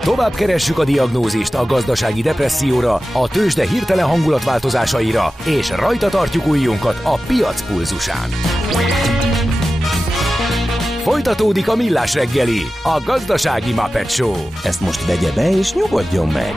Tovább keressük a diagnózist a gazdasági depresszióra, a tőzsde hirtelen hangulatváltozásaira, és rajta tartjuk újjunkat a piac pulzusán. Folytatódik a millás reggeli, a gazdasági Muppet Show. Ezt most vegye be és nyugodjon meg!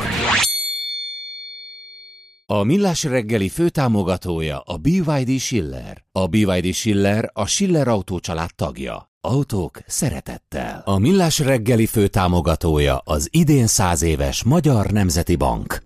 A Millás reggeli főtámogatója a BYD Schiller. A BYD Schiller a Schiller Autó család tagja. Autók szeretettel. A Millás reggeli főtámogatója az idén száz éves Magyar Nemzeti Bank.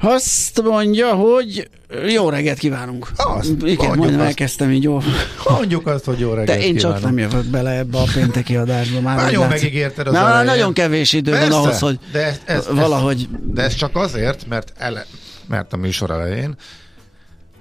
Azt mondja, hogy jó reggelt kívánunk. Azt, Igen, azt. elkezdtem így jó. Mondjuk azt, hogy jó reggelt De én csak kívánok. nem jövök bele ebbe a pénteki adásba. Már Nagyon megígérted az Na, elején. Nagyon kevés idő van Persze, ahhoz, hogy de ez, ez, valahogy... De ez csak azért, mert, ele, mert a műsor elején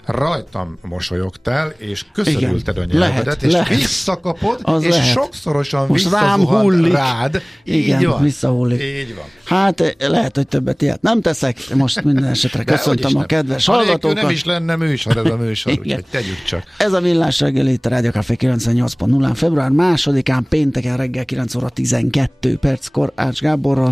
rajtam mosolyogtál, és köszörülted Igen, a nyelvedet, lehet, és lehet. visszakapod, Az és lehet. sokszorosan Most rám hullik. rád. Így Igen, van. visszahullik. Így van. Hát lehet, hogy többet ilyet nem teszek. Most minden esetre köszöntöm a kedves Anélkül hallgatókat. nem is lenne műsor ez a műsor, úgyhogy tegyük csak. Ez a Millás reggeli itt a Rádió Café 98.0-án február másodikán pénteken reggel 9 óra 12 perckor Ács Gáborral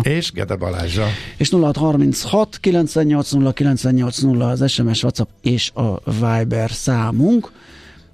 És Gede Balázsa. és 0636 980 980 az SMS, WhatsApp és a Viber számunk.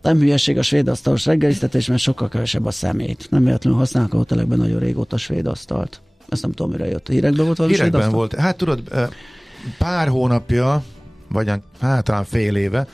Nem hülyeség a svéd asztalos reggelisztetés, mert sokkal kevesebb a szemét. Nem véletlenül használnak a hotelekben nagyon régóta svéd asztalt. Ezt nem tudom, mire jött. Hírekben volt valami svéd Hírekben asztal? volt. Hát tudod, pár hónapja, vagy hát talán fél éve,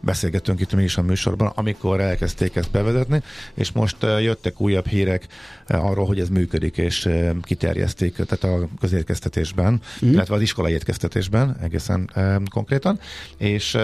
beszélgettünk itt mi is a műsorban, amikor elkezdték ezt bevezetni, és most jöttek újabb hírek arról, hogy ez működik, és kiterjeszték, tehát a közérkeztetésben, mm. illetve az iskolai étkeztetésben egészen konkrétan, és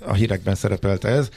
a hírekben szerepelt ez.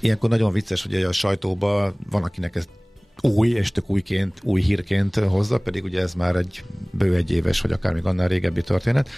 Ilyenkor nagyon vicces, hogy a sajtóban van, akinek ez új, és tök újként, új hírként hozza, pedig ugye ez már egy bő egy éves, vagy akár még annál régebbi történet,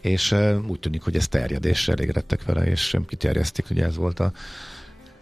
és úgy tűnik, hogy ez terjed, és elégedettek vele, és kiterjesztik, ugye ez volt a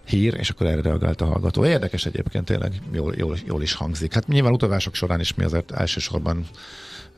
hír, és akkor erre reagált a hallgató. Érdekes egyébként, tényleg jól, jól, jól is hangzik. Hát nyilván utazások során is mi azért elsősorban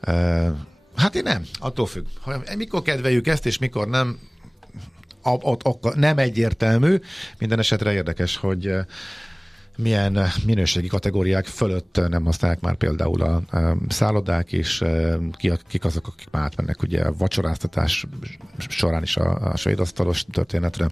uh, hát én nem, attól függ. Ha, mikor kedveljük ezt, és mikor nem, a- ott, ott nem egyértelmű. Minden esetre érdekes, hogy milyen eh, minőségi kategóriák fölött eh, nem használják már például a, a szállodák eh, ki, kik azok, akik már átmennek ugye a vacsoráztatás során is a, a svéd asztalos történetre.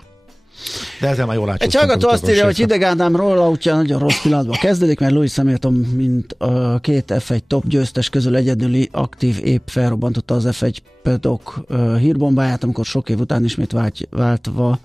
De ezzel már jól Egy hallgató az azt írja, hogy Hideg Ádám róla útja nagyon rossz pillanatban kezdődik, mert Louis Hamilton, mint a két F1 top győztes közül egyedüli aktív épp felrobbantotta az F1 pedok hírbombáját, amikor sok év után ismét vált, váltva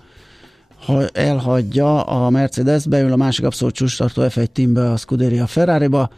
ha elhagyja a Mercedes, beül a másik abszolút csúcstartó F1 teambe, a Scuderia Ferrari-ba,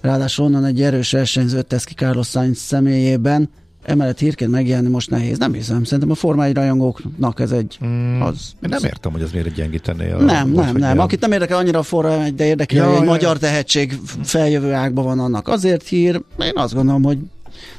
ráadásul onnan egy erős versenyzőt tesz ki Carlos Sainz személyében, emellett hírként megjelenni most nehéz. Nem hiszem, szerintem a Forma 1 rajongóknak ez egy Mm, az, Én nem értem, hogy ez miért gyengítené a... nem, nem, nem. a- Akit nem érdekel annyira a Forma 1, de érdekel, Ja, hogy egy ja, magyar ja. tehetség feljövő ágban van annak. Azért hír, én azt gondolom, hogy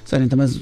szerintem ez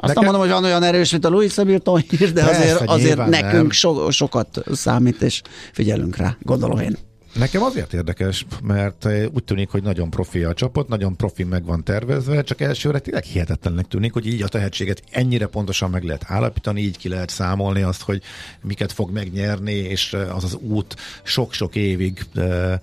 azt nem mondom, hogy van olyan erős, mint a Louis Hamilton hír, de Persze, azért, nekünk nem. so, sokat számít, és figyelünk rá, gondolom én. Nekem azért érdekes, mert eh, úgy tűnik, hogy nagyon profi a csapat, nagyon profi meg van tervezve, csak elsőre tényleg hihetetlennek tűnik, hogy így a tehetséget ennyire pontosan meg lehet állapítani, így ki lehet számolni azt, hogy miket fog megnyerni, és eh, az az út sok-sok évig eh,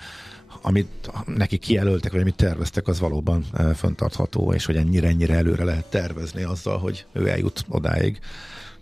amit neki kijelöltek, vagy amit terveztek, az valóban eh, föntartható, és hogy ennyire-ennyire előre lehet tervezni azzal, hogy ő eljut odáig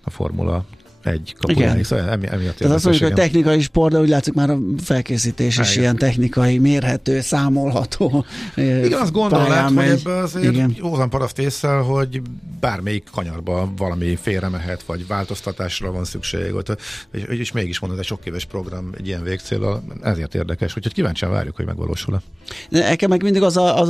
a Formula egy kapujáig. Igen. Szóval emi, emiatt Tehát azt mondjuk, hogy technikai sport, de úgy látszik már a felkészítés is Igen. ilyen technikai, mérhető, számolható. Igen, azt gondolnád, hogy ebbe azért Igen. józan paraszt észre, hogy bármelyik kanyarba valami félre mehet, vagy változtatásra van szükség, ott, és, és mégis mondod, egy sok éves program egy ilyen végcélral, ezért érdekes, úgyhogy kíváncsian várjuk, hogy megvalósul-e. Nekem meg mindig az, a, az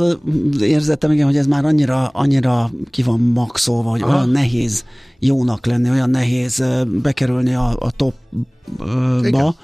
az érzetem, igen, hogy ez már annyira, annyira ki van maxolva, hogy Aha. olyan nehéz jónak lenni, olyan nehéz bekerülni a, a topba, Igen.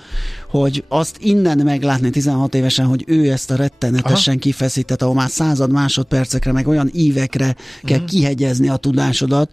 hogy azt innen meglátni 16 évesen, hogy ő ezt a rettenetesen Aha. kifeszített, ahol már század másodpercekre, meg olyan ívekre kell Mhm. kihegyezni a tudásodat,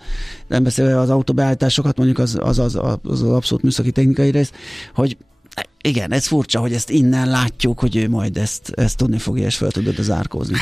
nem beszélve az autóbeállításokat, mondjuk az az, az, az, az abszolút műszaki technikai rész, hogy igen, ez furcsa, hogy ezt innen látjuk, hogy ő majd ezt, ezt tudni fogja, és fel tudod az árkózni.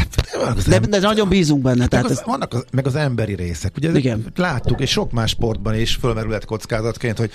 De, de nagyon bízunk benne, Meg tehát az, ez, vannak az, meg az emberi részek. Ugye Igen. láttuk, és sok más sportban is fölmerülhet kockázatként, hogy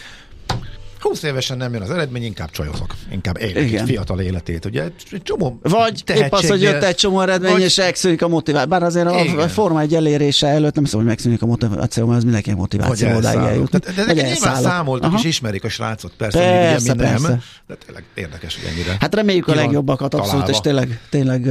20 évesen nem jön az eredmény, inkább csajozok. Inkább élek egy fiatal életét. Ugye egy csomó Vagy épp az, hogy jött egy csomó eredmény, vagy... és megszűnik a motiváció. Bár azért a, a forma egy elérése előtt nem szóval, hogy megszűnik a motiváció, mert az mindenki motiváció odáig eljut. De, de ezeket nyilván számoltak, és ismerik a srácot. Persze, persze, ugye, persze. Nem, de tényleg érdekes, hogy ennyire. Hát reméljük a legjobbakat, abszolút, és tényleg, tényleg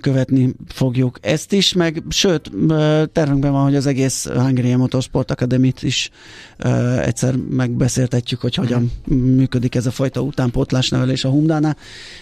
követni fogjuk ezt is, meg sőt, tervünkben van, hogy az egész Hungarian Motorsport Academy-t is egyszer megbeszéltetjük, hogy hogyan működik ez a fajta utánpótlás nevelés a Humdánál,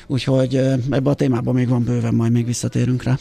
úgyhogy ebbe a témában még van bőven, majd még visszatérünk rá.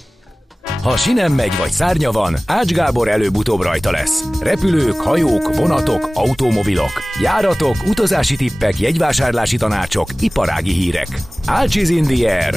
Ha sinem megy vagy szárnya van, Ács Gábor előbb-utóbb rajta lesz. Repülők, hajók, vonatok, automobilok, járatok, utazási tippek, jegyvásárlási tanácsok, iparági hírek. Ács is in the air.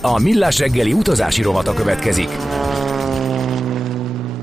A Millás reggeli utazási rovata következik.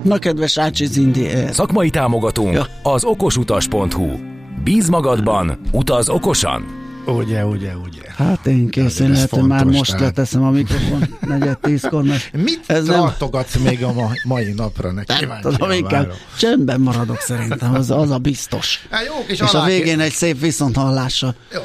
Na kedves Ács is in the air. Szakmai támogatónk ja. az okosutas.hu. Bíz magadban, utaz okosan. Ugye, ugye, ugye. Hát én készen lehet, hogy már most tehát... leteszem a mikrofon negyed tízkor, mert Mit ez tartogatsz nem... még a ma, mai napra? Ne tudom, inkább csendben maradok szerintem, az, az a biztos. Hát jó kis És a végén egy szép viszonthallása. Jó.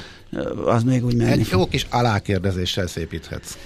Az még úgy menni Egy jó kis alákérdezéssel szépíthetsz.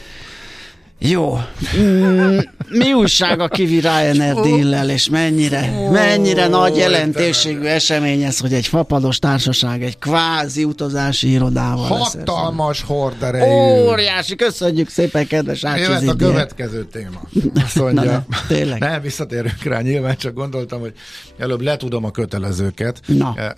Jó. Mm, mi újság a Kivi Ryanair díllel, és mennyire, mennyire nagy jelentőségű esemény ez, hogy egy fapados társaság egy kvázi utazási irodával Hatalmas horderejű. Óriási, köszönjük szépen, kedves Ácsi a következő téma. Azt mondja, Na, nem, tényleg. Nem, visszatérünk rá, nyilván csak gondoltam, hogy előbb letudom a kötelezőket, Na. Eh,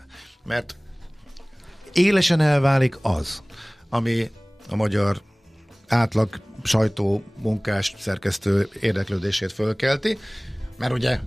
mert élesen elválik az, ami a magyar átlag sajtó, munkás, szerkesztő érdeklődését fölkelti, mert ugye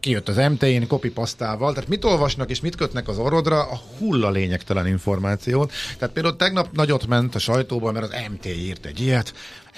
kijött az MT-n kopipasztával, tehát mit olvasnak és mit kötnek az orrodra, a hulla lényegtelen információt. Tehát például tegnap nagyot ment a sajtóban, mert az MT írt egy ilyet,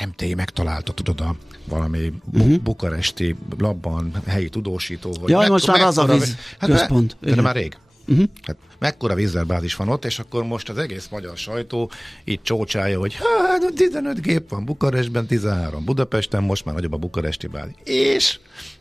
MT megtalálta, tudod, a valami bu- uh-huh. bukaresti labban helyi tudósító. Hogy Jaj, most már az a víz hát központ. De, de már rég. Uh-huh. Hát mekkora vízzelbázis van ott, és akkor most az egész magyar sajtó így csócsálja, hogy hát 15 gép van Bukarestben, 13 Budapesten, most már nagyobb a bukaresti bázis. És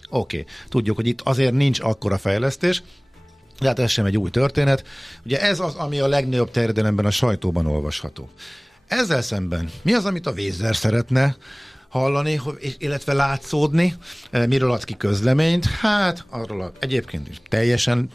oké, okay, tudjuk, hogy itt azért nincs akkora fejlesztés, de hát ez sem egy új történet. Ugye ez az, ami a legnagyobb terjedelemben a sajtóban olvasható. Ezzel szemben mi az, amit a vízzel szeretne hallani, illetve látszódni, miről ad ki közleményt? Hát arról egyébként is teljesen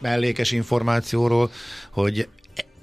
mellékes információról, hogy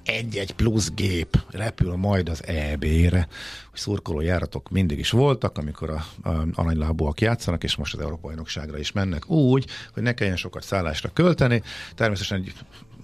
egy-egy plusz gép repül majd az EB-re, szurkoló járatok mindig is voltak, amikor a, a aranylábúak játszanak, és most az Európai Bajnokságra is mennek úgy, hogy ne kelljen sokat szállásra költeni. Természetesen egy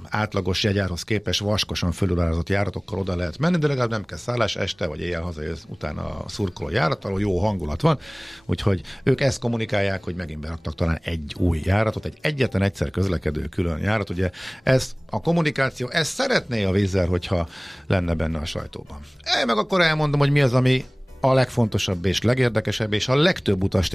átlagos jegyárhoz képes vaskosan fölülárazott járatokkal oda lehet menni, de legalább nem kell szállás este, vagy éjjel hazajössz utána a szurkoló járattal, jó hangulat van, úgyhogy ők ezt kommunikálják, hogy megint beraktak talán egy új járatot, egy egyetlen egyszer közlekedő külön járat, ugye ez a kommunikáció, ez szeretné a vízzel, hogyha lenne benne a sajtóban. Én meg akkor elmondom, hogy mi az, ami a legfontosabb és legérdekesebb, és a legtöbb utast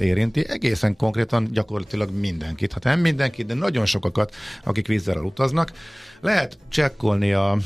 érinti, egészen konkrétan gyakorlatilag mindenkit. Hát nem mindenkit, de nagyon sokakat, akik vízzel utaznak. Lehet csekkolni a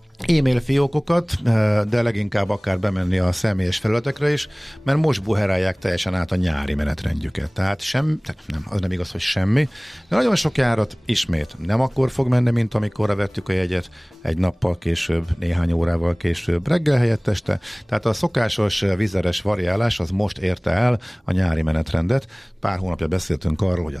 e-mail fiókokat, eh, de leginkább akár bemenni a személyes felületekre is, mert most buherálják teljesen át a nyári menetrendjüket. Tehát sem, nem, az nem igaz, hogy semmi. De nagyon sok járat ismét nem akkor fog menni, mint amikor vettük a jegyet egy nappal később, néhány órával később, reggel helyett este. Tehát a szokásos vizeres variálás az most érte el a nyári menetrendet. Pár hónapja beszéltünk arról, hogy a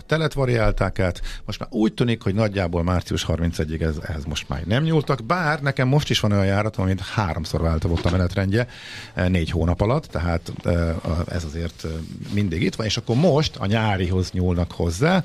telet variálták át. Most már úgy tűnik, hogy nagyjából március 31-ig ez, ehhez most már nem nyúltak, bár nekem most is van olyan járat, amit háromszor változott a menetrendje eh, négy hónap alatt, tehát eh, ez azért eh, mindig itt van, és akkor most a nyárihoz nyúlnak hozzá.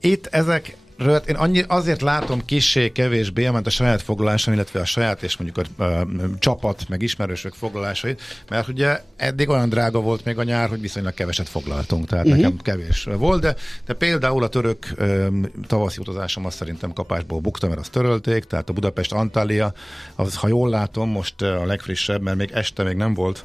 Itt ezek Rölt, én annyi, azért látom kissé kevésbé, mert a saját foglalásom, illetve a saját és mondjuk a, a, a csapat, meg ismerősök foglalásait, mert ugye eddig olyan drága volt még a nyár, hogy viszonylag keveset foglaltunk, tehát uh-huh. nekem kevés volt, de, de például a török ö, tavaszi utazásom azt szerintem kapásból bukta, mert azt törölték, tehát a Budapest Antalya, az, ha jól látom, most a legfrissebb, mert még este még nem volt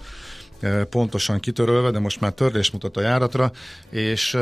pontosan kitörölve, de most már törlés mutat a járatra, és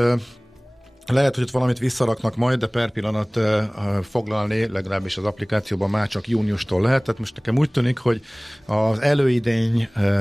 lehet, hogy ott valamit visszaraknak majd, de per pillanat uh, foglalni, legalábbis az applikációban már csak júniustól lehet. Tehát most nekem úgy tűnik, hogy az előidény uh,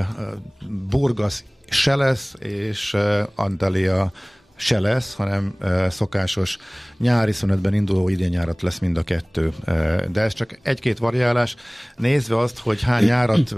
Burgas se lesz, és uh, Antalya se lesz, hanem e, szokásos nyári szünetben induló idényárat lesz mind a kettő. E, de ez csak egy-két variálás. Nézve azt, hogy hány járat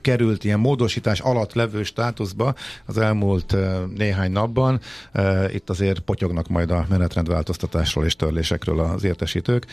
került ilyen módosítás alatt levő státuszba az elmúlt néhány napban. Itt azért potyognak majd a menetrendváltoztatásról és törlésekről az értesítők.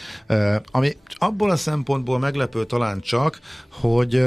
Ami abból a szempontból meglepő talán csak, hogy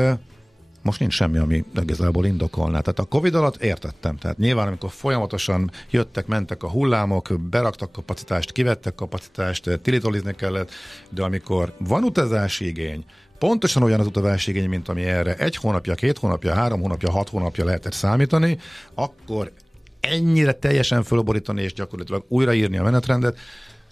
most nincs semmi, ami igazából indokolná. Tehát a Covid alatt értettem. Tehát nyilván, amikor folyamatosan jöttek, mentek a hullámok, beraktak kapacitást, kivettek kapacitást, tilitolizni kellett, de amikor van utazási igény, pontosan olyan az utazási igény, mint ami erre egy hónapja, két hónapja, három hónapja, hat hónapja lehetett számítani, akkor ennyire teljesen fölborítani és gyakorlatilag újraírni a menetrendet,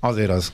azért az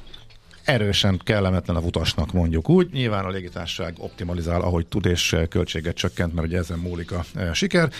erősen kellemetlen a utasnak mondjuk úgy. Nyilván a légitársaság optimalizál, ahogy tud, és költséget csökkent, mert ugye ezen múlik a e, siker.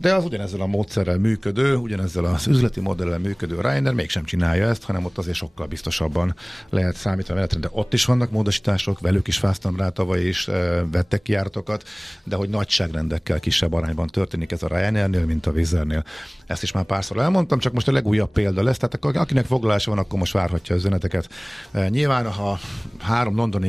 De az ugyanezzel a módszerrel működő, ugyanezzel az üzleti modellel működő Ryanair mégsem csinálja ezt, hanem ott azért sokkal biztosabban lehet számítani de ott is vannak módosítások, velük is fáztam rá tavaly is, e, vettek kijáratokat, de hogy nagyságrendekkel kisebb arányban történik ez a Ryanairnél, mint a Vizernél. Ezt is már párszor elmondtam, csak most a legújabb példa lesz, tehát akinek foglalása van, akkor most várhatja az üzeneteket. E, nyilván, ha három londoni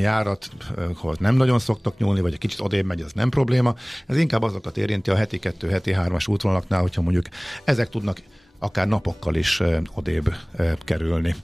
járat, ahol nem nagyon szoktak nyúlni, vagy egy kicsit odébb megy, az nem probléma. Ez inkább azokat érinti a heti kettő, heti hármas útvonalaknál, hogyha mondjuk ezek tudnak akár napokkal is odébb kerülni.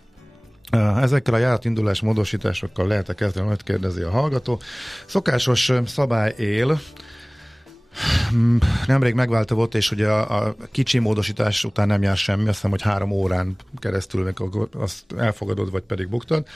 Ezekkel a járatindulás módosításokkal lehet-e kezdeni, majd kérdezi a hallgató. Szokásos szabály él, Nemrég megválta volt, és ugye a, a kicsi módosítás után nem jár semmi, azt hiszem, hogy három órán keresztül meg azt elfogadod, vagy pedig buktad.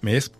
Mész.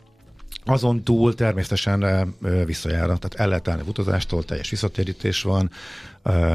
Azon túl természetesen visszajár, tehát el lehet állni utazástól, teljes visszatérítés van,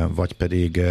vagy pedig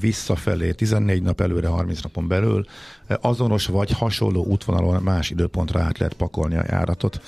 visszafelé 14 nap előre, 30 napon belül azonos vagy hasonló útvonalon más időpontra át lehet pakolni a járatot.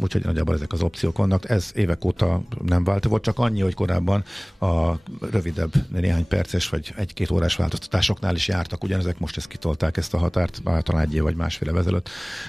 Úgyhogy nagyjából ezek az opciók vannak. Ez évek óta nem vált, volt csak annyi, hogy korábban a rövidebb néhány perces vagy egy-két órás változtatásoknál is jártak, ugyanezek most ezt kitolták ezt a határt, talán egy év vagy másfél ezelőtt.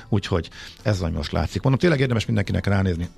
Úgyhogy ez ami most látszik. Mondom, tényleg érdemes mindenkinek ránézni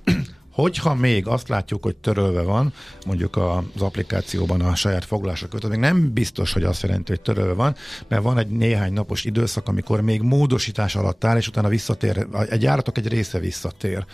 Hogyha még azt látjuk, hogy törölve van, mondjuk az applikációban a saját foglalásra kötött, még nem biztos, hogy azt jelenti, hogy törölve van, mert van egy néhány napos időszak, amikor még módosítás alatt áll, és utána visszatér, egy járatok egy része visszatér.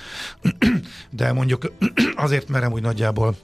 De mondjuk azért merem úgy nagyjából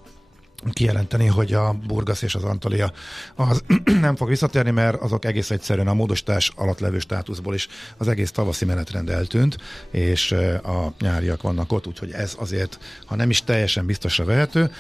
kijelenteni, hogy a Burgas és az Antalya az nem fog visszatérni, mert azok egész egyszerűen a módosítás alatt levő státuszból is az egész tavaszi menetrend eltűnt, és a nyáriak vannak ott, úgyhogy ez azért, ha nem is teljesen biztosra vehető,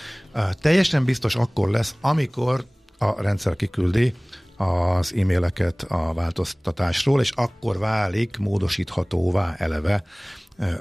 teljesen biztos akkor lesz, amikor a rendszer kiküldi az e-maileket a változtatásról, és akkor válik módosíthatóvá eleve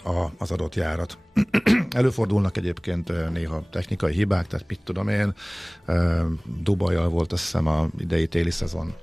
a, az adott járat. Előfordulnak egyébként néha technikai hibák, tehát mit tudom én, Dubajjal volt azt hiszem a idei téli szezon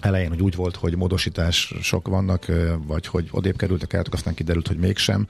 elején, hogy úgy volt, hogy módosítások vannak, vagy hogy odébb kerültek el, aztán kiderült, hogy mégsem,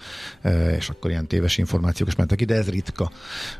és akkor ilyen téves információk is mentek ide, ez ritka.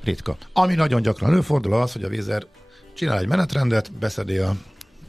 ritka. Ami nagyon gyakran előfordul az, hogy a vízer csinál egy menetrendet, beszedi a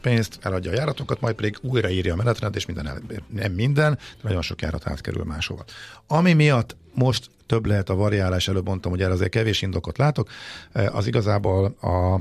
pénzt, eladja a járatokat, majd pedig újraírja a menetrendet, és minden el, nem minden, de nagyon sok járat átkerül máshova. Ami miatt most több lehet a variálás, előbb mondtam, hogy erre azért kevés indokot látok, eh, az igazából a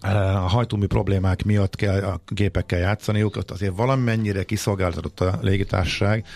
eh, a hajtómű problémák miatt kell a gépekkel játszaniuk, ott azért valamennyire kiszolgáltatott a légitársaság,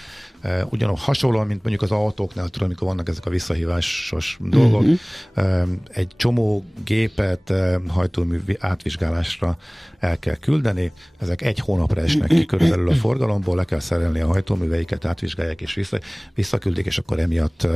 ugyanúgy hasonlóan, mint mondjuk az autóknál, tudom, amikor vannak ezek a visszahívásos dolgok, uh-huh. egy csomó gépet hajtómű átvizsgálásra el kell küldeni, ezek egy hónapra esnek ki körülbelül a forgalomból, le kell szerelni a hajtóműveiket, átvizsgálják és vissza, visszaküldik, és akkor emiatt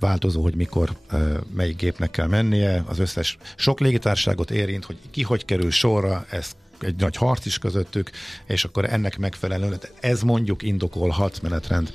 változó, hogy mikor melyik gépnek kell mennie, az összes sok légitárságot érint, hogy ki hogy kerül sorra, ezt egy nagy harc is közöttük, és akkor ennek megfelelően ez mondjuk indokolhat menetrend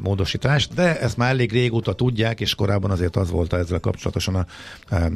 módosítást, de ezt már elég régóta tudják, és korábban azért az volt ezzel kapcsolatosan a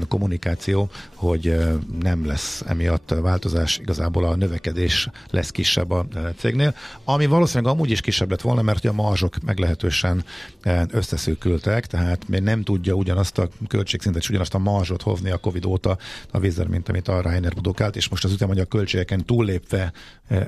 kommunikáció, hogy nem lesz emiatt változás, igazából a növekedés lesz kisebb a cégnél, ami valószínűleg amúgy is kisebb lett volna, mert a marzsok meglehetősen összeszűkültek, tehát még nem tudja ugyanazt a költségszintet és ugyanazt a marzsot hozni a Covid óta a vízer, mint amit a Reiner produkált, és most az üzemanyag költségeken túllépve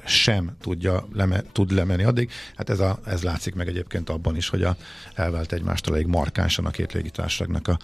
sem tudja leme, tud lemenni addig. Hát ez, a, ez látszik meg egyébként abban is, hogy a, elvált egymástól elég markánsan a két légitársaságnak a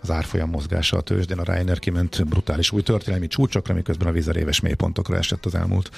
az árfolyam mozgása a tőzsdén. A Ryanair kiment brutális új történelmi csúcsokra, miközben a Vizer éves mélypontokra esett az elmúlt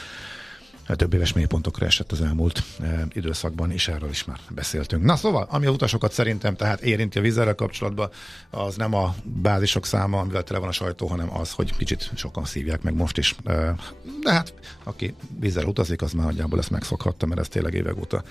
több éves mélypontokra esett az elmúlt e, időszakban, és erről is már beszéltünk. Na szóval, ami a utasokat szerintem tehát érinti a vízerrel kapcsolatban, az nem a bázisok száma, amivel tele van a sajtó, hanem az, hogy kicsit sokan szívják meg most is. E, de hát, aki vízzel utazik, az már nagyjából ezt megszokhatta, mert ez tényleg évek óta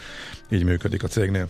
így működik a cégnél.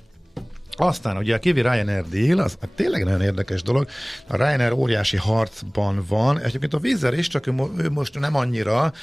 Aztán ugye a Kiwi Ryanair deal, az tényleg nagyon érdekes dolog. A Ryanair óriási harcban van, egyébként a Vizer is, csak ő, most nem annyira.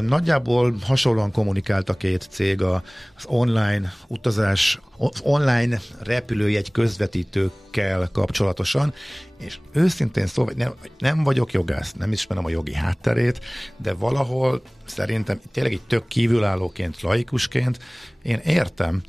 Nagyjából hasonlóan kommunikált a két cég az online utazás, az online repülőjegy közvetítőkkel kapcsolatosan, és őszintén szóval nem, nem vagyok jogász, nem ismerem a jogi hátterét, de valahol szerintem tényleg egy tök kívülállóként, laikusként én értem,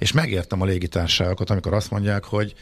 és megértem a légitársaságokat, amikor azt mondják, hogy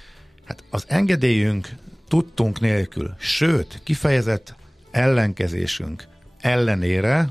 hát az engedélyünk tudtunk nélkül, sőt, kifejezett ellenkezésünk ellenére,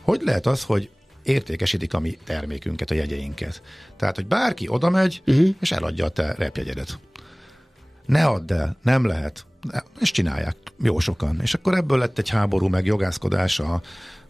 hogy lehet az, hogy értékesítik a mi termékünket, a jegyeinket. Tehát, hogy bárki oda megy, uh-huh. és eladja a te repjegyedet. Ne add el, nem lehet. És csinálják jó sokan. És akkor ebből lett egy háború, meg jogászkodás a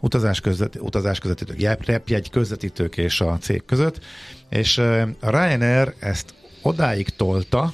utazás, közvet, utazás közvetítők, repjegy közvetítők és a cég között. És a Ryanair ezt odáig tolta,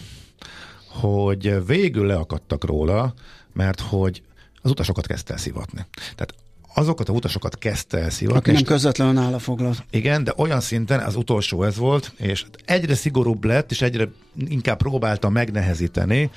hogy végül leakadtak róla, mert hogy az utasokat kezdte el szivatni. Tehát azokat a utasokat kezdte el szivatni. Nem közvetlenül nála foglal. Igen, de olyan szinten az utolsó ez volt, és egyre szigorúbb lett, és egyre inkább próbálta megnehezíteni.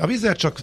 A Vizer csak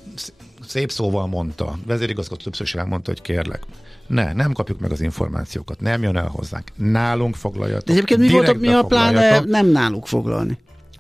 szép szóval mondta, vezérigazgató többször is elmondta, hogy kérlek, ne, nem kapjuk meg az információkat, nem jön el hozzánk. Nálunk foglaljatok. De egyébként mi volt, mi a pláne nem náluk foglalni?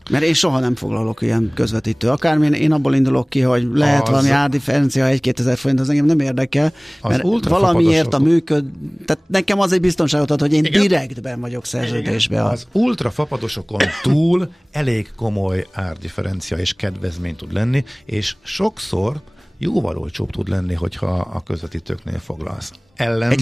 Mert én soha nem foglalok ilyen közvetítő. Akármilyen én abból indulok ki, hogy lehet az, valami ádifferencia 1-2 ezer forint, az engem nem érdekel, mert valamiért a működ... Tehát nekem az egy biztonságot ad, hogy én Igen? direktben vagyok szerződésben. Az ultrafapadosokon túl elég komoly árdifferencia és kedvezmény tud lenni, és sokszor jóval olcsóbb tud lenni, hogyha a közvetítőknél foglalsz. Ellenben, egy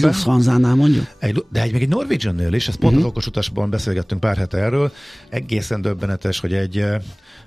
Lufthansa-nál mondjuk? Egy, de egy, még egy Norwegian-nél is, ezt pont uh-huh. az okos utasban beszélgettünk pár hete erről, egészen döbbenetes, hogy egy eh,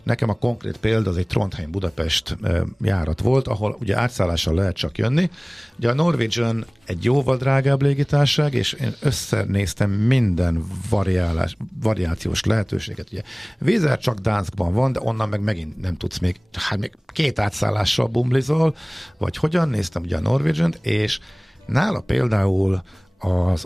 Nekem a konkrét példa az egy Trondheim-Budapest eh, járat volt, ahol ugye átszállással lehet csak jönni. Ugye a Norwegian egy jóval drágább légitárság, és én összenéztem minden variálás, variációs lehetőséget. Ugye Vízer csak Dánskban van, de onnan meg megint nem tudsz még, hát még két átszállással bumlizol, vagy hogyan néztem ugye a Norwegian és nála például az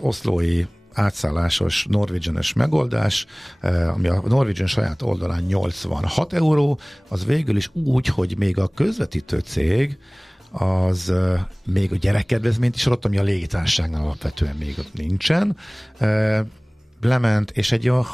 oszlói átszállásos norvégianes megoldás, eh, ami a Norwegian saját oldalán 86 euró, az végül is úgy, hogy még a közvetítő cég az uh, még a gyerekkedvezményt is adott, ami a légitárságnál alapvetően még ott nincsen. Uh, lement, és egy a,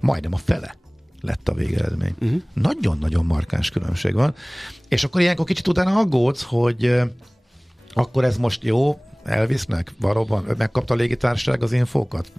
majdnem a fele lett a végeredmény. Uh-huh. Nagyon-nagyon markáns különbség van. És akkor ilyenkor kicsit utána aggódsz, hogy akkor ez most jó, elvisznek? Valóban megkapta a légitársaság az infókat?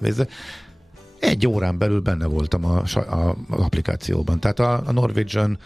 Egy órán belül benne voltam a, a, az applikációban. Tehát a, a Norwegian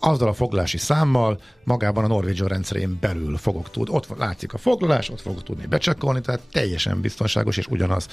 azzal a foglalási számmal magában a Norwegian rendszerén belül fogok tudni. Ott látszik a foglalás, ott fogok tudni becsekkolni, tehát teljesen biztonságos és ugyanaz.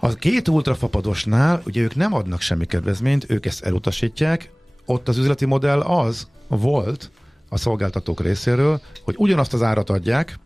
A két ultrafapadosnál ugye ők nem adnak semmi kedvezményt, ők ezt elutasítják, ott az üzleti modell az volt a szolgáltatók részéről, hogy ugyanazt az árat adják,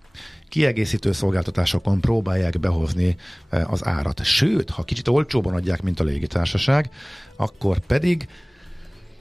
kiegészítő szolgáltatásokon próbálják behozni e, az árat. Sőt, ha kicsit olcsóban adják, mint a légitársaság, akkor pedig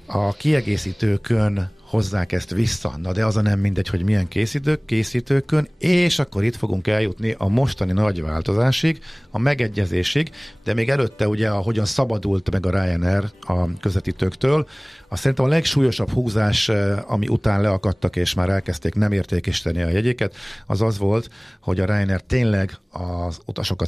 a kiegészítőkön hozzák ezt vissza. Na de az a nem mindegy, hogy milyen készítők, készítőkön, és akkor itt fogunk eljutni a mostani nagy változásig, a megegyezésig, de még előtte ugye, ahogyan szabadult meg a Ryanair a közvetítőktől, azt szerintem a legsúlyosabb húzás, eh, ami után leakadtak és már elkezdték nem értékesíteni a jegyéket, az az volt, hogy a Ryanair tényleg az utasokat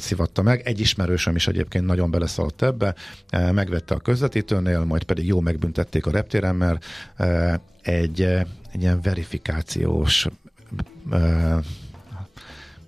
szivatta meg. Egy ismerősöm is egyébként nagyon beleszaladt ebbe, eh, megvette a közvetítőnél, majd pedig jó megbüntették a reptéren, mert eh, egy, egy ilyen verifikációs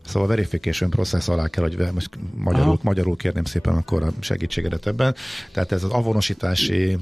Szóval a verification process alá kell, hogy most magyarul, magyarul kérném szépen akkor a segítségedet ebben. Tehát ez az avonosítási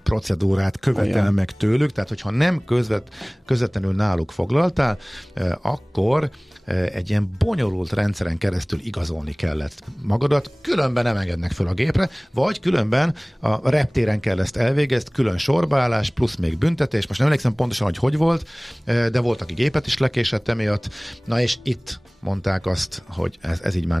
procedúrát követel Olyan. meg tőlük, tehát hogyha nem közvet, közvetlenül náluk foglaltál, eh, akkor eh, egy ilyen bonyolult rendszeren keresztül igazolni kellett magadat, különben nem engednek föl a gépre, vagy különben a reptéren kell ezt elvégezni, külön sorbálás, plusz még büntetés. Most nem emlékszem pontosan, hogy hogy volt, eh, de volt, aki gépet is lekésett emiatt. Na és itt mondták azt, hogy ez, ez így már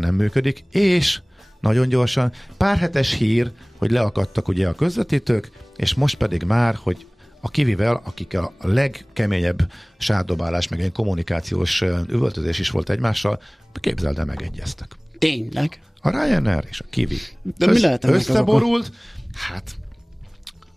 nem működik, és nagyon gyorsan, pár hetes hír, hogy leakadtak ugye a közvetítők, és most pedig már, hogy a kivivel, akik a legkeményebb sárdobálás, meg egy kommunikációs üvöltözés is volt egymással, képzeld el, megegyeztek. Tényleg? A Ryanair és a Kiwi. De Össz, mi lehet összeborult, hát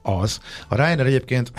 az. A Ryanair egyébként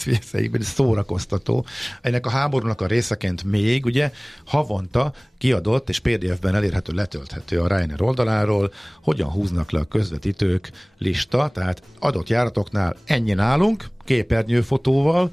szórakoztató. Ennek a háborúnak a részeként még ugye havonta kiadott és PDF-ben elérhető, letölthető a Ryanair oldaláról, hogyan húznak le a közvetítők lista, tehát adott járatoknál ennyi nálunk, képernyőfotóval,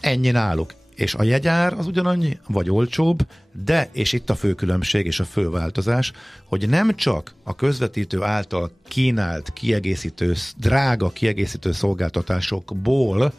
ennyi náluk és a jegyár az ugyanannyi, vagy olcsóbb, de, és itt a fő különbség és a fő változás, hogy nem csak a közvetítő által kínált kiegészítő, drága kiegészítő szolgáltatásokból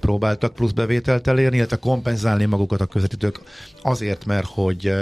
próbáltak plusz bevételt elérni, illetve kompenzálni magukat a közvetítők azért, mert hogy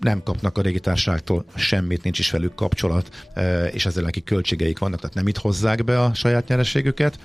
nem kapnak a társaságtól semmit, nincs is velük kapcsolat, és ezzel neki költségeik vannak, tehát nem itt hozzák be a saját nyereségüket,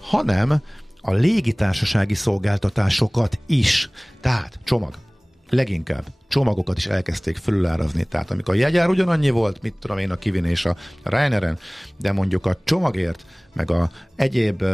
hanem a légitársasági szolgáltatásokat is. Tehát csomag. Leginkább csomagokat is elkezdték fölülárazni. Tehát amikor a jegyár ugyanannyi volt, mit tudom én, a Kivin és a Raineren, de mondjuk a csomagért, meg a egyéb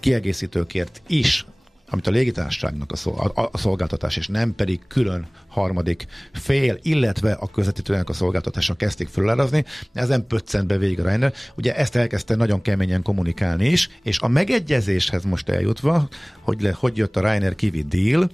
kiegészítőkért is amit a légitársaságnak a, szolgáltatás, és nem pedig külön harmadik fél, illetve a közvetítőnek a szolgáltatása kezdték fölárazni, ezen pöccent be végig a Reiner. Ugye ezt elkezdte nagyon keményen kommunikálni is, és a megegyezéshez most eljutva, hogy, le, hogy jött a Reiner Kivi deal,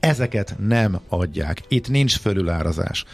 ezeket nem adják. Itt nincs fölülárazás.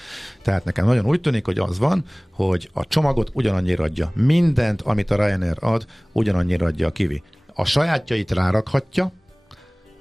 Tehát nekem nagyon úgy tűnik, hogy az van, hogy a csomagot ugyanannyira adja. Mindent, amit a Ryanair ad, ugyanannyira adja a Kivi. A sajátjait rárakhatja,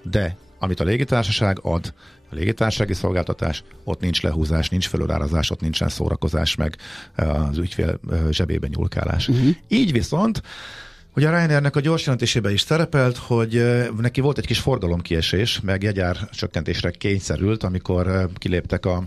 de amit a légitársaság ad, a légitársasági szolgáltatás, ott nincs lehúzás, nincs felülárazás, ott nincsen szórakozás, meg eh, az ügyfél eh, zsebében nyúlkálás. Uh-huh. Így viszont Ugye a Ryanairnek a gyors jelentésében is szerepelt, hogy eh, neki volt egy kis forgalomkiesés, meg jegyár csökkentésre kényszerült, amikor kiléptek a,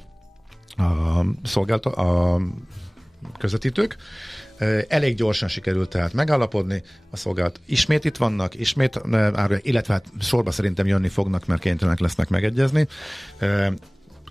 a, szolgálta, a közvetítők, Elég gyorsan sikerült tehát megállapodni, a szolgálat ismét itt vannak, ismét, illetve hát sorba szerintem jönni fognak, mert kénytelenek lesznek megegyezni.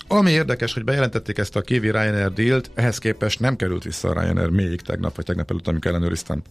Ami érdekes, hogy bejelentették ezt a Kiwi Ryanair dealt, ehhez képest nem került vissza a Ryanair még tegnap, vagy tegnap előtt, amikor ellenőriztem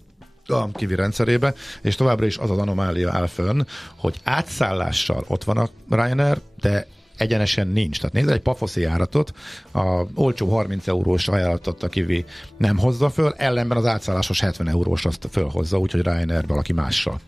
a kivi rendszerébe, és továbbra is az az anomália áll fönn, hogy átszállással ott van a Ryanair, de egyenesen nincs. Tehát nézd egy pafoszi járatot, a olcsó 30 eurós ajánlatot a kivi nem hozza föl, ellenben az átszállásos 70 eurós azt fölhozza, úgyhogy Ryanair valaki mással.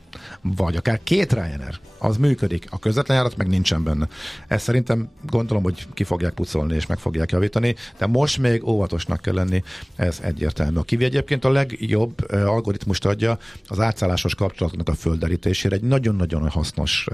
Vagy akár két Ryanair, az működik. A közvetlen járat meg nincsen benne. Ezt szerintem gondolom, hogy ki fogják pucolni és meg fogják javítani, de most még óvatosnak kell lenni, ez egyértelmű. A kivi egyébként a legjobb algoritmust adja az átszállásos kapcsolatoknak a földerítésére. Egy nagyon-nagyon hasznos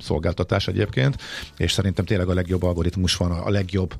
szolgáltatás egyébként, és szerintem tényleg a legjobb algoritmus van a legjobb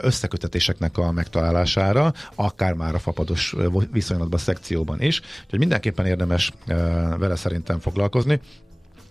összekötetéseknek a megtalálására, akár már a fapados viszonylatban szekcióban is. Úgyhogy mindenképpen érdemes vele szerintem foglalkozni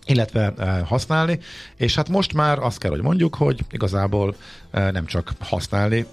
illetve használni, és hát most már azt kell, hogy mondjuk, hogy igazából nem csak használni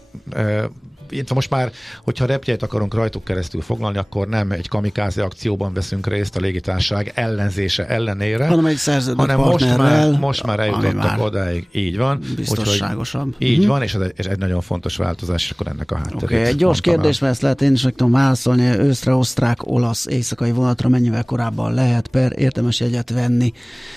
itt most már, hogyha repjeit akarunk rajtuk keresztül foglalni, akkor nem egy kamikáze akcióban veszünk részt a légitárság ellenzése ellenére, hanem egy hanem most már, most már eljutottak odáig. Így van. Biztonságosabb. Úgyhogy, így uh-huh. van, és ez egy, ez egy nagyon fontos változás, és akkor ennek a hátterét. Okay, egy gyors kérdés, mert ezt lehet én is meg tudom válaszolni. Őszre, osztrák, olasz, éjszakai vonatra mennyivel korábban lehet per érdemes jegyet venni?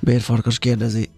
Bérfarkas kérdezi.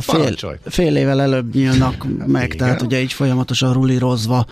Fél, fél évvel előbb nyílnak meg, Igen. tehát ugye így folyamatosan rulírozva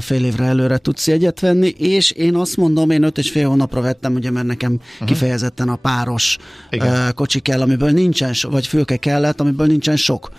fél évre előre tudsz jegyet venni, és én azt mondom, én öt és fél hónapra vettem, ugye mert nekem uh-huh. kifejezetten a páros Igen. kocsi kell, amiből nincsen, vagy fülke kellett, amiből nincsen sok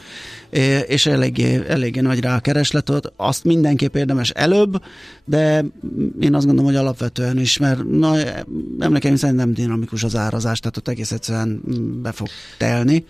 és eléggé, eléggé nagy rá a kereslet, azt mindenképp érdemes előbb, de én azt gondolom, hogy alapvetően is, mert na, emlékeim szerint nem dinamikus az árazás, tehát ott egész egyszerűen be fog telni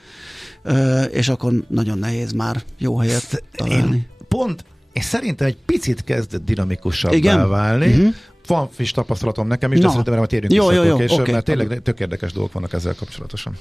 és akkor nagyon nehéz már jó helyet találni. Én pont és szerintem egy picit kezdett dinamikusabbá válni. Uh-huh. Van friss tapasztalatom nekem is, de Na. szerintem erre majd térjünk Jó, vissza jó, jó, később, oké. mert tényleg tök érdekes dolgok vannak ezzel kapcsolatosan.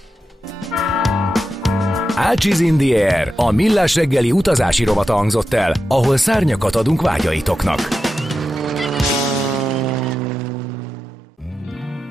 Ácsiz in the Air, a millás reggeli utazási rovata hangzott el, ahol szárnyakat adunk vágyaitoknak.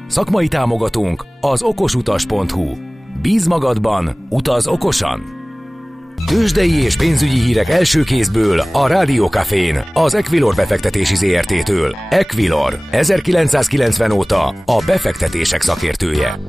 Szakmai támogatónk az okosutas.hu. Bíz magadban, utaz okosan! Tőzsdei és pénzügyi hírek első kézből a Rádiókafén, az Equilor befektetési ZRT-től. Equilor, 1990 óta a befektetések szakértője.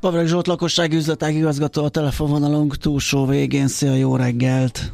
Pavreg Zsolt lakossági üzletág igazgató a telefonvonalunk túlsó végén. Szia, jó reggelt!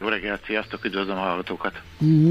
Jó reggelt, sziasztok, üdvözlöm a hallgatókat.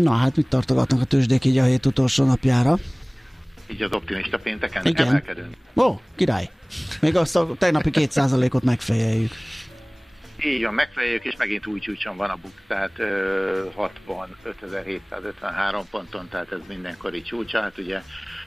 Na hát mit tartogatnak a tőzsdék így a hét utolsó napjára? Így az optimista pénteken Igen. emelkedünk. Ó, király! Még azt a tegnapi 2%-ot megfejeljük. Így van, megfeleljük, és megint új csúcson van a buk, tehát ö, 65.753 ponton, tehát ez mindenkori csúcs, hát ugye.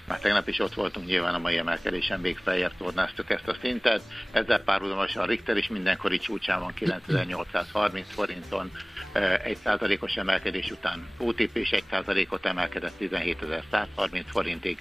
Már tegnap is ott voltunk, nyilván a mai emelkedésen még feljebb tornáztuk ezt a szintet, ezzel párhuzamosan a Richter is mindenkori csúcsán van 9830 forinton, ö, egy százalékos emelkedés után. OTP is egy százalékot emelkedett 17.130 forintig,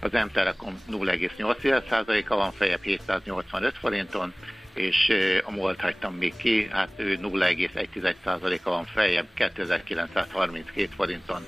az M-Telekom 0,8%-a van fejebb 785 forinton, és a MOLT hagytam még ki, hát ő 0,1%-a van feljebb 2932 forinton.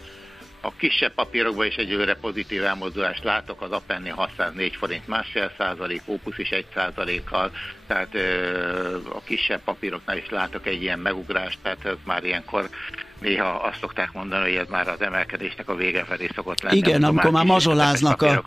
A kisebb papírokban is egyőre pozitív elmozdulást látok, az Apenni 604 forint másfél százalék, Opus is 1 százalékkal, tehát a kisebb papíroknál is látok egy ilyen megugrást, tehát ez már ilyenkor néha azt szokták mondani, hogy ez már az emelkedésnek a vége felé szokott lenni. Igen, amikor már mazsoláznak a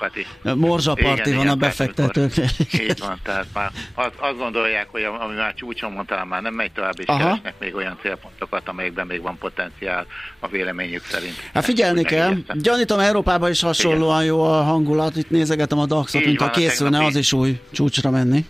morzsaparti van a befektetők. Így van, tehát már az, azt gondolják, hogy ami már csúcson talán már nem megy tovább, és Aha. Keresnek még olyan célpontokat, amelyekben még van potenciál a véleményük szerint. Hát figyelni Úgy kell. megjegyeztem. Gyanítom, Európában is hasonlóan jó a hangulat. Itt nézegetem a DAX-ot, Így mint ha van, készülne az is új csúcsra menni.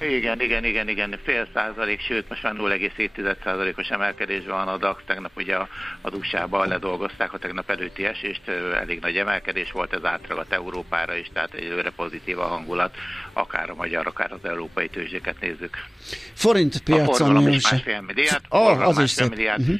Igen, igen, igen, igen, fél százalék, sőt most már 0,7 százalékos emelkedés van a DAX, tegnap ugye a, a DUSában ledolgozták a tegnap előtti esést, elég nagy emelkedés volt ez átragat Európára is, tehát egyelőre pozitív a hangulat, akár a magyar, akár az európai tőzsdéket nézzük. Forint A piacon forgalom mi is másfél milliárd, Ah, forgalom az is milliárd. Mhm.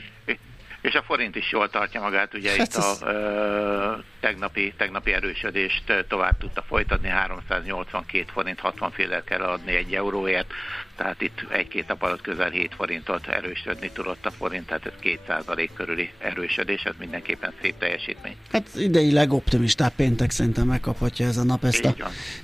És a forint is jól tartja magát, ugye Hát itt a ö, tegnapi, tegnapi erősödést tovább tudta folytatni, 382 forint 60 féle kell adni egy euróért, tehát itt egy-két nap alatt közel 7 forintot erősödni tudott a forint, tehát ez 2% körüli erősödés, ez mindenképpen szép teljesítmény. Hát idei legoptimistább péntek szerintem megkaphatja ez a nap ezt a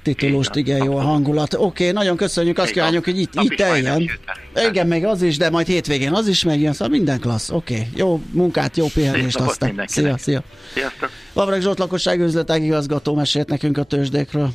titulust. Igen, jó a hangulat. Oké, nagyon köszönjük, azt kívánjuk, hogy itt, itt is majdnem teljen. süt el. Igen, meg az is, de majd hétvégén az is megjön, szóval minden klassz. Oké, jó munkát, jó pihenést aztán. Szia, szia. Sziasztok! Vavreg Zsolt lakossági üzletág igazgató mesélt nekünk a tőzsdékről.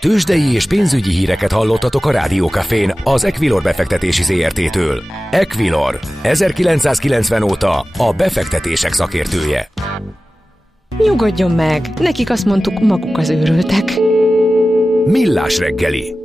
Tőzsdei és pénzügyi híreket hallottatok a Rádiókafén az Equilor befektetési ZRT-től. Equilor, 1990 óta a befektetések szakértője. Nyugodjon meg, nekik azt mondtuk, maguk az őrültek. Millás reggeli.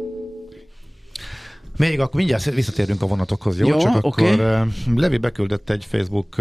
Még akkor mindjárt visszatérünk a vonatokhoz, jó? Jó, Csak oké. akkor Levi beküldött egy Facebook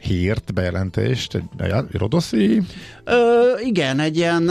hírt, bejelentést, egy, Rodoszi, Ö, igen, egy ilyen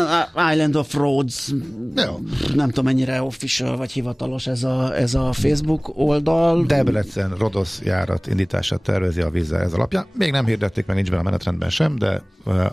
Island of Roads, Jó. nem tudom mennyire official vagy hivatalos ez a, ez a Facebook oldal. Debrecen Rodosz járat indítását tervezi a vízzel ez alapján. Még nem hirdették, meg nincs benne a menetrendben sem, de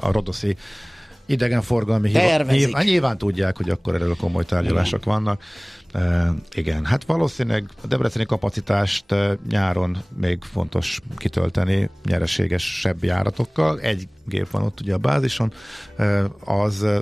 a Rodoszi idegenforgalmi hiva- Tervezik. nyilván, nyilván tudják, hogy akkor erről komoly tárgyalások vannak. Igen, hát valószínűleg a debreceni kapacitást nyáron még fontos kitölteni nyereségesebb járatokkal. Egy gép van ott ugye a bázison, az, uh,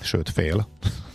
sőt fél,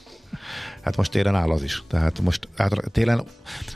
Hát most télen áll az is. Tehát most át, télen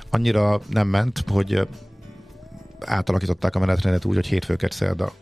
annyira nem ment, hogy átalakították a menetrendet úgy, hogy hétfőket szerda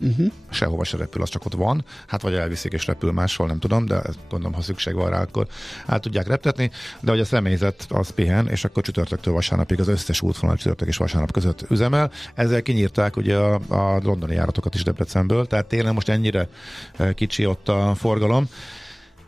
uh-huh. sehova se repül, az csak ott van. Hát vagy elviszik és repül máshol, nem tudom, de gondolom, ha szükség van rá, akkor át tudják reptetni. De hogy a személyzet az pihen, és akkor csütörtöktől vasárnapig az összes útvonal csütörtök és vasárnap között üzemel. Ezzel kinyírták ugye a, a londoni járatokat is Debrecenből, tehát télen most ennyire ö, kicsi ott a forgalom.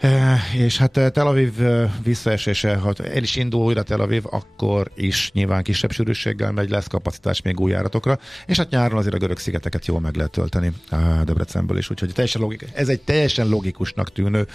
E, És hát eh, Tel Aviv eh, visszaesése, ha el is indul újra Tel Aviv, akkor is nyilván kisebb sűrűséggel megy, lesz kapacitás még új járatokra, és hát nyáron azért a görög szigeteket jól meg lehet tölteni eh, Debrecenből is, úgyhogy teljesen logik, ez egy teljesen logikusnak tűnő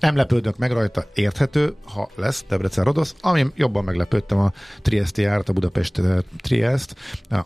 Nem lepődök meg rajta, érthető, ha lesz Debrecen Rodosz. Ami jobban meglepődtem a Trieste járat, a Budapest Triest,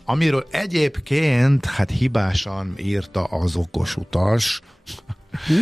amiről egyébként hát hibásan írta az okos utas,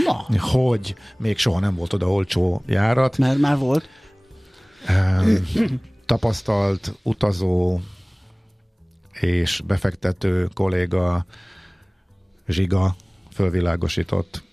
Na, hogy még soha nem volt oda olcsó járat. mert már volt. Um, tapasztalt utazó és befektető kolléga Zsiga fölvilágosított,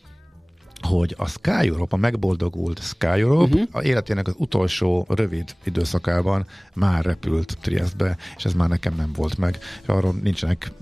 hogy a Sky Europe, a megboldogult Sky Europe uh-huh. a életének az utolsó rövid időszakában már repült Triestbe, és ez már nekem nem volt meg, és arról nincsenek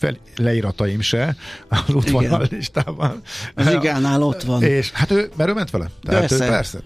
fel, leírataim se az útvonal listában. Az igánál ott van. És hát ő, mert ő ment vele. Tehát Persze. Ő, persze.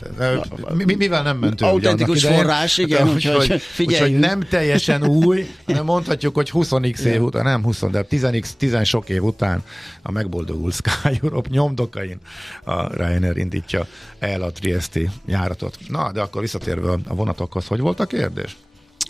Mi, mi- mivel nem ment ő? Autentikus idején? forrás, igen, úgyhogy figyeljünk. úgyhogy nem teljesen új, nem mondhatjuk, hogy 20x év után, nem 20, de 10x, 10 sok év után a megboldogult Sky Europe nyomdokain a Ryanair indítja el a Triesti járatot. Na, de akkor visszatérve a vonatokhoz, hogy volt a kérdés?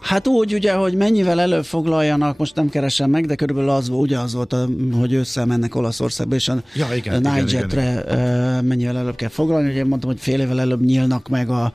Hát úgy ugye, hogy mennyivel előbb foglaljanak, most nem keresem meg, de körülbelül az, volt- ugye az volt, hogy ősszel mennek Olaszországba, és a Ja, igen, a igen, ö, mennyivel előbb kell foglalni. Ugye mondtam, hogy fél évvel előbb nyílnak meg a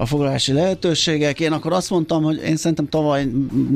a foglalási lehetőségek. Én akkor azt mondtam, hogy én szerintem tavaly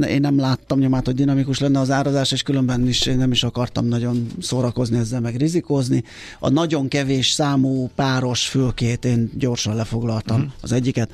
én nem láttam nyomát, hogy dinamikus lenne az árazás, és különben is én nem is akartam nagyon szórakozni ezzel, meg rizikózni. A nagyon kevés számú páros fülkét én gyorsan lefoglaltam uh-huh. az egyiket.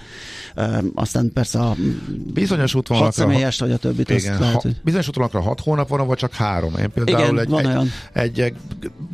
Ö, aztán persze a Bizonyos útvonalakra... személyes, vagy a többit, Igen, lehet, ha, hogy... bizonyos útvonalakra hat hónap van, vagy csak három. Én például Igen, egy, van egy, egy, egy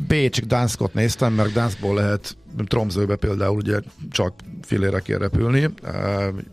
Bécs Gdanskot néztem, mert Gdanskból lehet Tromzőbe például ugye csak filére kell repülni,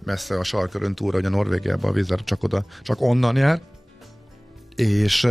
messze a sarkörön túra, ugye Norvégiában a vízzel csak oda, csak onnan jár, és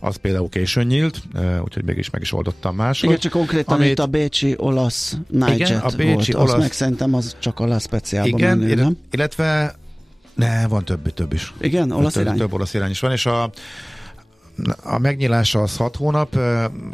az például későn nyílt, úgyhogy mégis meg is oldottam máshogy. Igen, csak konkrétan amit- itt a bécsi olasz Nightjet Igen, a bécsi volt. olasz- Azt meg szerintem az csak olasz speciálban Igen, menő, nem? illetve ne, van több, több is. Igen, olasz több, irány? több olasz irány is van, és a a megnyilása az 6 hónap,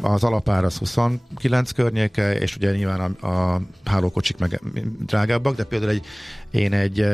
az alapár az 29 környéke, és ugye nyilván a, a hálókocsik meg drágábbak, de például egy, én egy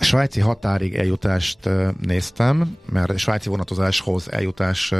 svájci határig eljutást néztem, mert svájci vonatozáshoz eljutás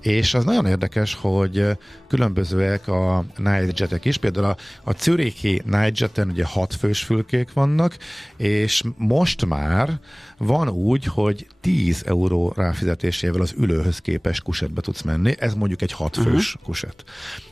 és az nagyon érdekes, hogy különbözőek a Nightjetek is. Például a, a Zürichi Nightjeten ugye hat fős fülkék vannak, és most már van úgy, hogy 10 euró ráfizetésével az ülőhöz képes kusetbe tudsz menni. Ez mondjuk egy hat fős uh-huh. kuset.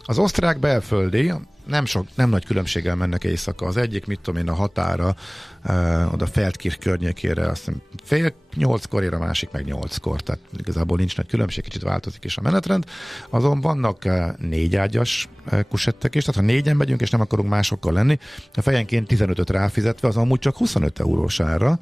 Az osztrák belföldi nem, sok, nem nagy különbséggel mennek éjszaka. Az egyik, mit tudom én, a határa, uh, oda Feldkirch környékére, azt hiszem fél nyolckor ér, a másik meg nyolckor, tehát igazából nincs nagy különbség, kicsit változik is a menetrend. Azon vannak uh, négy ágyas uh, kusettek is, tehát ha négyen megyünk, és nem akarunk másokkal lenni, a fejenként 15-öt ráfizetve, az amúgy csak 25 eurós ára, uh,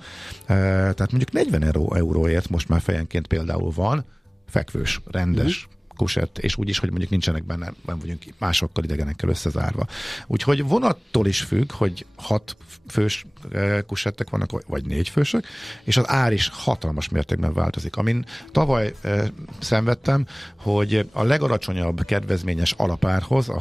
tehát mondjuk 40 euró, euróért most már fejenként például van, fekvős, rendes, kusett, és úgy is, hogy mondjuk nincsenek benne, nem vagyunk másokkal idegenekkel összezárva. Úgyhogy vonattól is függ, hogy hat fős eh, kusettek vannak, vagy négy fősök, és az ár is hatalmas mértékben változik. Amin tavaly eh, szenvedtem, hogy a legalacsonyabb kedvezményes alapárhoz, a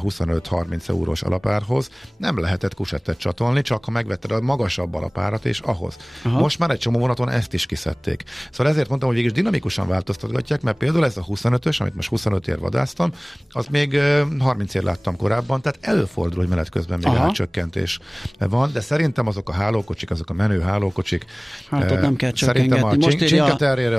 25-30 eurós alapárhoz nem lehetett kusettet csatolni, csak ha megvetted a magasabb alapárat, és ahhoz. Aha. Most már egy csomó vonaton ezt is kiszedték. Szóval ezért mondtam, hogy végig dinamikusan változtatgatják, mert például ez a 25-ös, amit most 25 ér vadáztam, az még eh, 30 ér láttam korábban, tehát előfordul, hogy menet közben még Aha. árcsökkentés van, de szerintem azok a hálókocsik, azok a menő hálókocsik. Hát ott nem kell Szerintem a. Most írja- Terre-re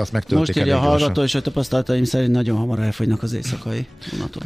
azt megtöltik Most írja a hallgató, és a tapasztalataim szerint nagyon hamar elfogynak az éjszakai vonatok.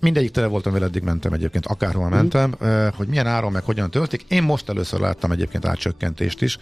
Mindegyik tele voltam vele, eddig mentem egyébként, akárhol Mhm. mentem, uh, hogy milyen áron meg hogyan töltik. Én most először láttam egyébként átcsökkentést is,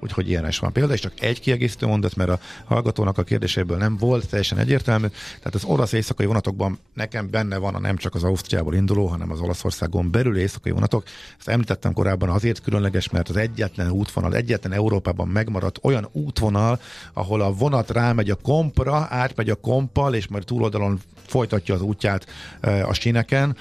úgyhogy ilyen is van példa, és csak egy kiegészítő mondat, mert a hallgatónak a kérdéséből nem volt teljesen egyértelmű. Tehát az olasz éjszakai vonatokban nekem benne van a nem csak az Ausztriából induló, hanem az Olaszországon belül éjszakai vonatok. Ezt említettem korábban azért különleges, mert az egyetlen útvonal, egyetlen Európában megmaradt olyan útvonal, ahol a vonat rámegy a kompra, átmegy a kompal, és majd túloldalon folytatja az útját eh, a síneken,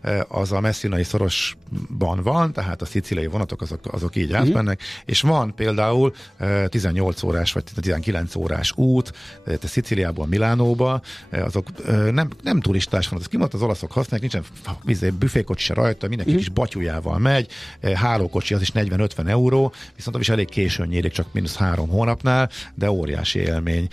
eh, az a messzinai szorosban van, tehát a szicíliai vonatok azok, azok így átmennek, és van például eh, 18 órás vagy 19 órás út, eh, te Szicíliából Milánóba, eh, azok nem, nem turistás van, ez kimondta az olaszok használják, nincsen vizé, büfékocsi se rajta, mindenki mm. kis batyújával megy, hálókocsi az is 40-50 euró, viszont is elég későn nyílik, csak mínusz három hónapnál, de óriási élmény.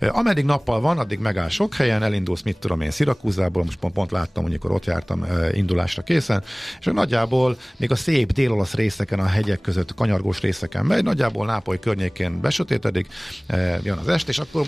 Ameddig nappal van, addig megáll sok helyen, elindulsz, mit tudom én, Szirakúzából, most pont, pont láttam, amikor ott jártam indulásra készen, és nagyjából még a szép dél-olasz részeken, a hegyek között, kanyargós részeken megy, nagyjából Nápoly környékén besötétedik, jön az est, és akkor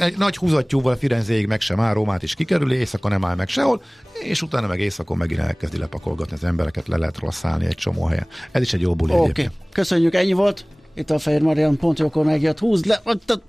egy nagy húzattyúval Firenzéig meg sem áll, Rómát is kikerüli, éjszaka nem áll meg sehol, és utána meg éjszakon megint elkezdi lepakolgatni az embereket, le lehet rosszálni egy csomó helyen. Ez is egy jó buli Oké, okay. köszönjük, ennyi volt. Itt a Fehér Marian pont jókor megjött, húzd le,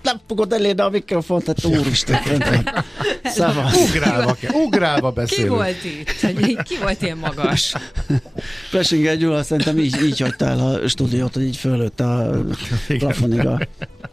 nem fogod elérni a mikrofont, tehát úristen. Szavasz. Ugrálva, ugrálva beszélünk. Ki volt itt? Ki volt ilyen magas? Plesinger Gyula szerintem így, így hagyta el a stúdiót, hogy így fölött a plafonig a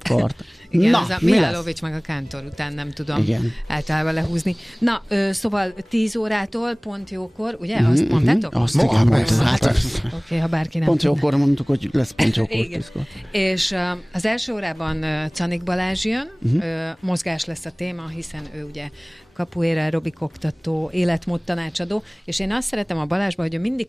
kart. Igen, Na, az a Mihálovics meg a Kántor után nem tudom Igen. általában lehúzni. Na, ö, szóval 10 órától pont jókor, ugye? Mm-hmm, azt mondtátok? Azt igen, hát, Oké, okay, ha bárki nem Pont jókor mondtuk, hogy lesz pont jókor. Igen. És uh, az első órában uh, Canik Balázs jön, uh-huh. uh, mozgás lesz a téma, hiszen ő ugye kapuére, Robik oktató, életmód tanácsadó, és én azt szeretem a Balázsban, hogy ő mindig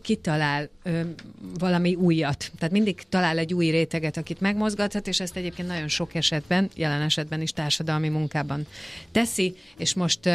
kitalál ö, valami újat. Tehát mindig talál egy új réteget, akit megmozgathat, és ezt egyébként nagyon sok esetben, jelen esetben is társadalmi munkában teszi, és most ö,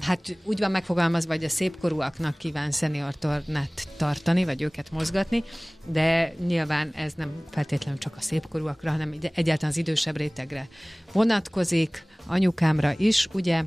hát úgy van megfogalmazva, hogy a szépkorúaknak kíván szenior tornát tartani, vagy őket mozgatni, de nyilván ez nem feltétlenül csak a szépkorúakra, hanem egyáltalán az idősebb rétegre vonatkozik, anyukámra is, ugye,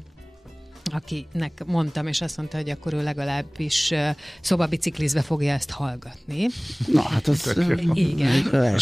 akinek mondtam, és azt mondta, hogy akkor ő legalábbis szobabiciklizve fogja ezt hallgatni. Na, hát az igen,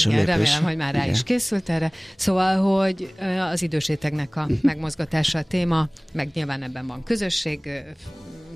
igen remélem, hogy már rá igen. is készült erre. Szóval, hogy az idősétegnek a megmozgatása a téma, meg nyilván ebben van közösség,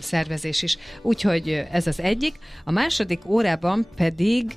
szervezés is. Úgyhogy ez az egyik. A második órában pedig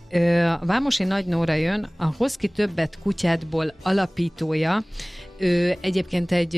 Vámosi Nagy Nóra jön, a Hoszki Többet kutyádból alapítója, ő egyébként egy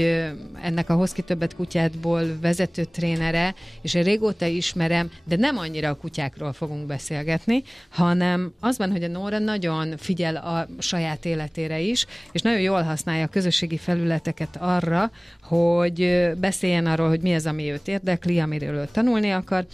ennek a Hoszki Többet kutyádból vezető trénere, és én régóta ismerem, de nem annyira a kutyákról fogunk beszélgetni, hanem az van, hogy a Nóra nagyon figyel a saját életére is, és nagyon jól használja a közösségi felületeket arra, hogy beszéljen arról, hogy mi az, ami őt érdekli, amiről ő tanulni akar,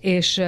és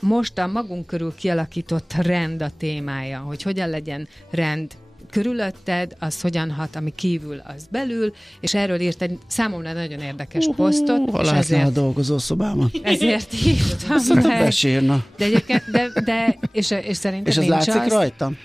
most a magunk körül kialakított rend a témája, hogy hogyan legyen rend körülötted, az hogyan hat, ami kívül, az belül, és erről írt egy számomra nagyon érdekes uh-huh, posztot. Ha és ezért, a dolgozó szobában. Ezért írtam. Besírna. De egyébként, de, de és, és szerintem És ez látszik az, rajtam?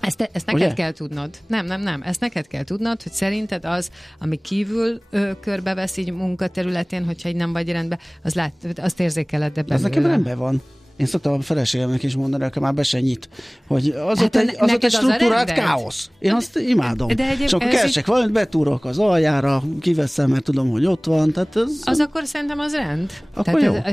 Ezt, ezt neked Ugye? kell tudnod. Nem, nem, nem. Ezt neked kell tudnod, hogy szerinted az, ami kívül ö, körbevesz így munkaterületén, hogyha így nem vagy rendben, az lát, azt érzékeled, de Ez nekem rendben van. Én szoktam a feleségemnek is mondani, akkor már be se nyit, hogy az hát ott egy, az ott egy struktúrált káosz. Én azt imádom. De egyéb, és akkor keresek így... valamit, betúrok az aljára, kiveszem, mert tudom, hogy ott van. Tehát az, az akkor szerintem az rend. Akkor tehát jó. Ez,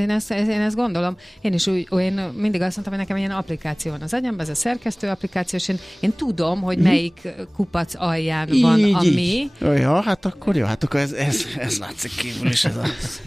én, ezt, én ezt gondolom. Én is úgy, én mindig azt mondtam, hogy nekem ilyen applikáció van az agyamban, ez a szerkesztő applikáció, és én, én tudom, hogy mhm. melyik kupac alján így, van a mi. Ja, hát akkor jó, hát akkor ez, ez, ez látszik kívül is, ez a,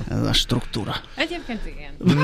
ez a struktúra. Egyébként igen.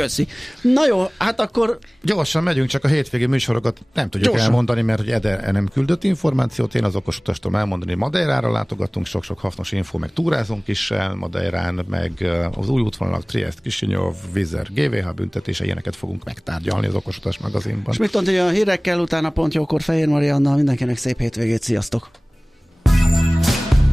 Köszi. Na jó, hát akkor... Gyorsan megyünk, csak a hétvégi műsorokat nem tudjuk Gyorsan. elmondani, mert hogy Ede nem küldött információt. Én az okos utastól elmondani, Madeirára látogatunk, sok-sok hasznos info, meg túrázunk is el Madeirán, meg az új útvonalak Triest, Kisinyov, Vizer, GVH büntetése, ilyeneket fogunk megtárgyalni az okos utas magazinban. És mit mondja, hogy a hírekkel utána pont jókor Fehér Mariannal mindenkinek szép hétvégét, sziasztok!